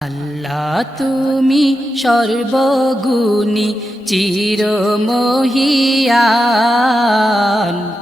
আল্লাহ তুমি সর্বগুণী চিরমহিয়ান।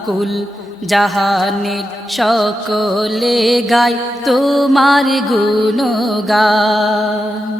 কুল জাহানের সকলে গায় তোমার গুণগান।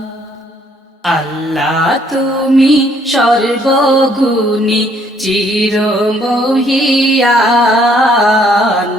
আল্লাহ তুমি সর্বগুণী চিরমহিয়ান।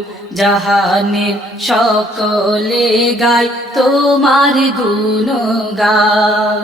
কুল জাহানের সকলে গায় তোমার গুণগান।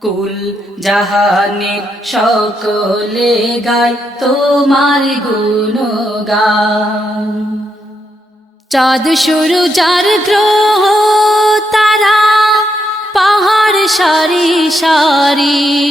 কুল জাহানের সকলে গায় তোমার গুণগান। চাঁদ শুরু যার গ্রহ, তারা পাহাড় সারি সারি।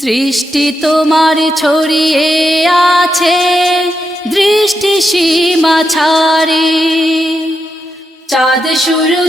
সৃষ্টি তোমার ছড়িয়ে আছে দৃষ্টি সীমা ছাড়ে। চাঁদ শুরু